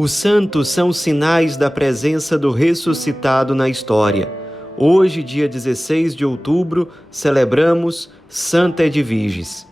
Os santos são sinais da presença do ressuscitado na história. Hoje, dia 16 de outubro, celebramos Santa Edviges.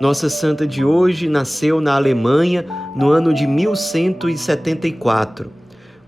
Nossa santa de hoje nasceu na Alemanha no ano de 1174.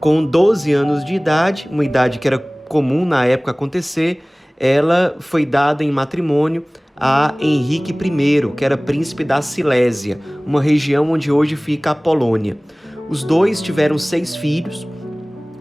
Com 12 anos de idade, uma idade que era comum na época acontecer, ela foi dada em matrimônio a Henrique I, que era príncipe da Silésia, uma região onde hoje fica a Polônia. Os dois tiveram seis filhos.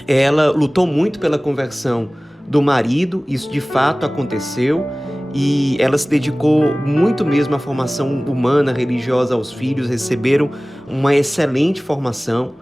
Ela lutou muito pela conversão do marido, isso de fato aconteceu, e ela se dedicou muito mesmo à formação humana, religiosa aos filhos, receberam uma excelente formação.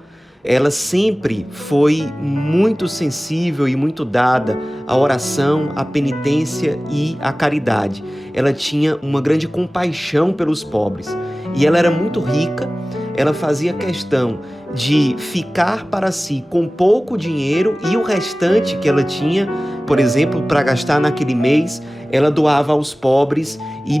Ela sempre foi muito sensível e muito dada à oração, à penitência e à caridade. Ela tinha uma grande compaixão pelos pobres e ela era muito rica. Ela fazia questão de ficar para si com pouco dinheiro e o restante que ela tinha, por exemplo, para gastar naquele mês, ela doava aos pobres e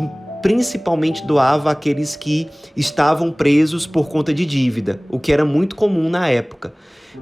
principalmente doava àqueles que estavam presos por conta de dívida, o que era muito comum na época.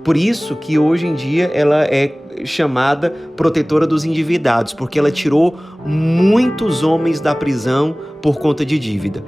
Por isso que hoje em dia ela é chamada protetora dos endividados, porque ela tirou muitos homens da prisão por conta de dívida.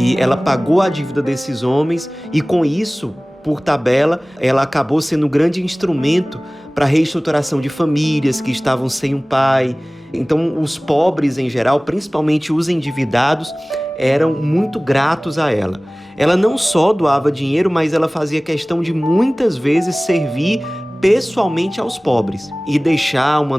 E ela pagou a dívida desses homens e com isso por tabela, ela acabou sendo um grande instrumento para a reestruturação de famílias que estavam sem um pai. Então, os pobres em geral, principalmente os endividados, eram muito gratos a ela. Ela não só doava dinheiro, mas ela fazia questão de muitas vezes servir pessoalmente aos pobres e deixar uma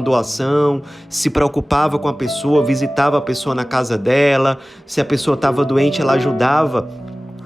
doação, se preocupava com a pessoa, visitava a pessoa na casa dela, se a pessoa estava doente, ela ajudava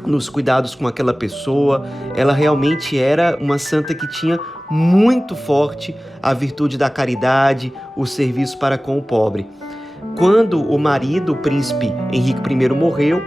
nos cuidados com aquela pessoa. Ela realmente era uma santa que tinha muito forte a virtude da caridade, o serviço para com o pobre. Quando o marido, o príncipe Henrique I, morreu,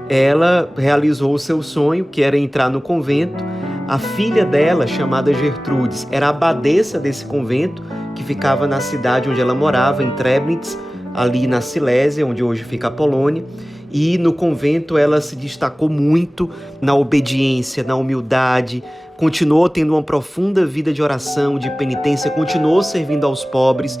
ela realizou o seu sonho, que era entrar no convento. A filha dela, chamada Gertrudes, era abadesa desse convento, que ficava na cidade onde ela morava, em Trebnitz, ali na Silésia, onde hoje fica a Polônia. E no convento ela se destacou muito na obediência, na humildade, continuou tendo uma profunda vida de oração, de penitência, continuou servindo aos pobres,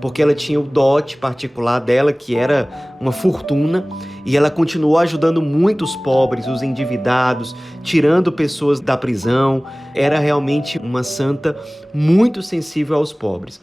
porque ela tinha o dote particular dela, que era uma fortuna, e ela continuou ajudando muito os pobres, os endividados, tirando pessoas da prisão. Era realmente uma santa muito sensível aos pobres.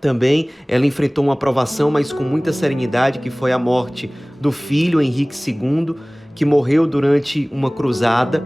Também ela enfrentou uma provação, mas com muita serenidade, que foi a morte do filho Henrique II, que morreu durante uma cruzada.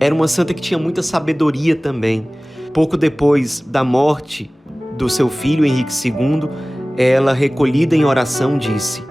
Era uma santa que tinha muita sabedoria também. Pouco depois da morte do seu filho Henrique II, ela, recolhida em oração, disse: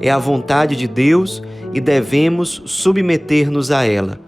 É a vontade de Deus e devemos submeter-nos a ela.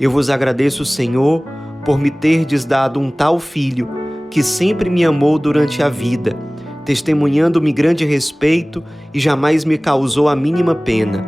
Eu vos agradeço, Senhor, por me terdes dado um tal filho que sempre me amou durante a vida, testemunhando-me grande respeito e jamais me causou a mínima pena.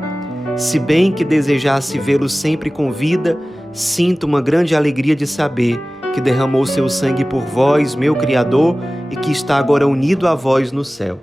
Se bem que desejasse vê-lo sempre com vida, sinto uma grande alegria de saber que derramou seu sangue por vós, meu Criador, e que está agora unido a vós no céu.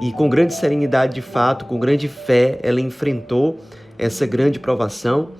E com grande serenidade de fato, com grande fé, ela enfrentou essa grande provação,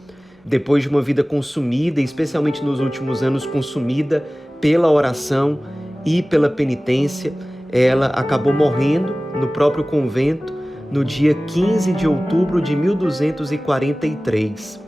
depois de uma vida consumida, especialmente nos últimos anos consumida pela oração e pela penitência, ela acabou morrendo no próprio convento no dia 15 de outubro de 1243.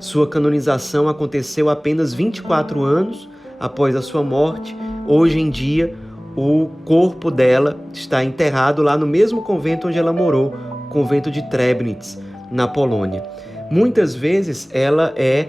Sua canonização aconteceu apenas 24 anos após a sua morte. Hoje em dia, o corpo dela está enterrado lá no mesmo convento onde ela morou, o convento de Trebnitz, na Polônia. Muitas vezes ela é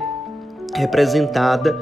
representada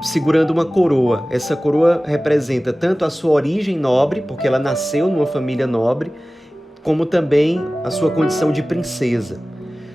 segurando uma coroa. Essa coroa representa tanto a sua origem nobre, porque ela nasceu numa família nobre, como também a sua condição de princesa.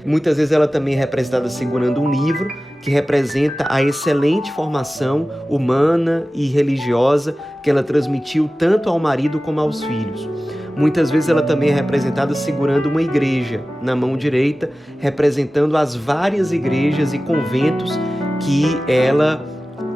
Muitas vezes ela também é representada segurando um livro que representa a excelente formação humana e religiosa que ela transmitiu tanto ao marido como aos filhos. Muitas vezes ela também é representada segurando uma igreja na mão direita, representando as várias igrejas e conventos que ela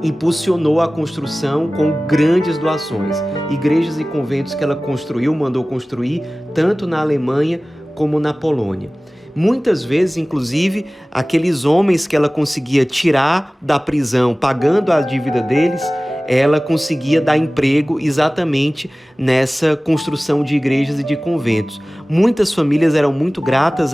impulsionou a construção com grandes doações. Igrejas e conventos que ela construiu, mandou construir, tanto na Alemanha como na Polônia. Muitas vezes, inclusive, aqueles homens que ela conseguia tirar da prisão, pagando a dívida deles, ela conseguia dar emprego exatamente nessa construção de igrejas e de conventos. Muitas famílias eram muito gratas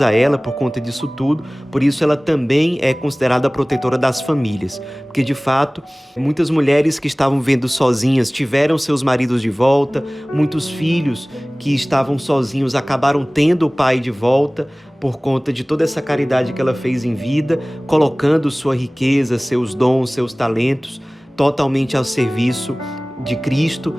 a ela por conta disso tudo, por isso ela também é considerada a protetora das famílias, porque de fato, muitas mulheres que estavam vendo sozinhas tiveram seus maridos de volta, muitos filhos que estavam sozinhos acabaram tendo o pai de volta, por conta de toda essa caridade que ela fez em vida, colocando sua riqueza, seus dons, seus talentos totalmente ao serviço de Cristo,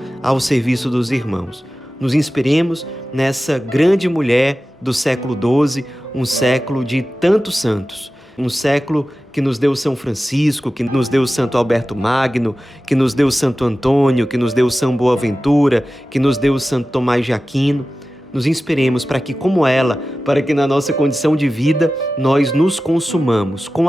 ao serviço dos irmãos. Nos inspiremos nessa grande mulher do século XII, um século de tantos santos, um século que nos deu São Francisco, que nos deu Santo Alberto Magno, que nos deu Santo Antônio, que nos deu São Boaventura, que nos deu Santo Tomás de Aquino nos inspiremos para que, como ela, para que na nossa condição de vida nós nos consumamos com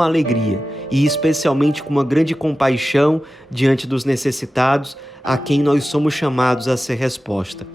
alegria e especialmente com uma grande compaixão diante dos necessitados a quem nós somos chamados a ser resposta.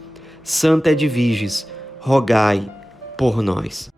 Santa Edviges, rogai por nós.